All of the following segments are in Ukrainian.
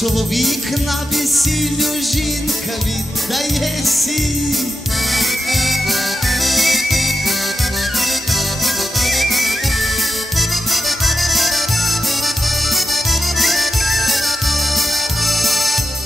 чоловік на весіллю жінка віддає сі.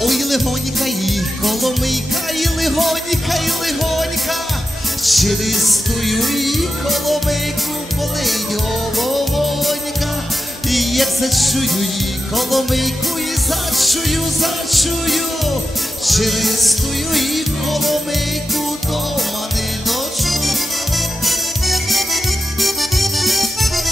Ой, легонька і коломийка, і легонька, і легонька, через тую і коломийку болить головонька, і як зачую і коломийку, začuju, začuju, čestuju i kolomejku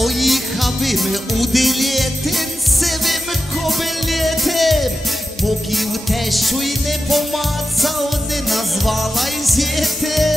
Ой, хабими удилєтем, сивим кобилєтем, поки в те, що й не помацав, не назвала й зєтем.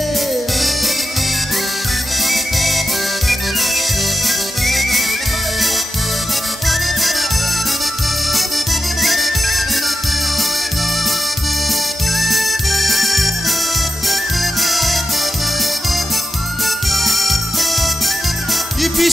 І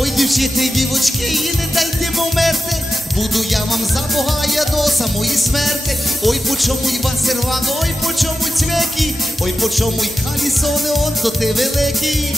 Ой, дівчата, дівочки, і не дайте померти буду я вам забогая до самої смерти. Ой, по чому й вас ой, по чому й цвяки, ой, по чому й калісони, он то ти великий.